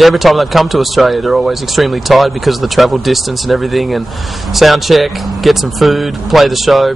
Every time they've come to Australia, they're always extremely tired because of the travel distance and everything. And sound check, get some food, play the show,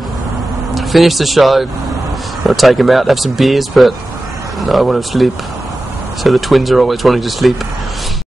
finish the show, or take them out, have some beers. But no, I want to sleep. So the twins are always wanting to sleep.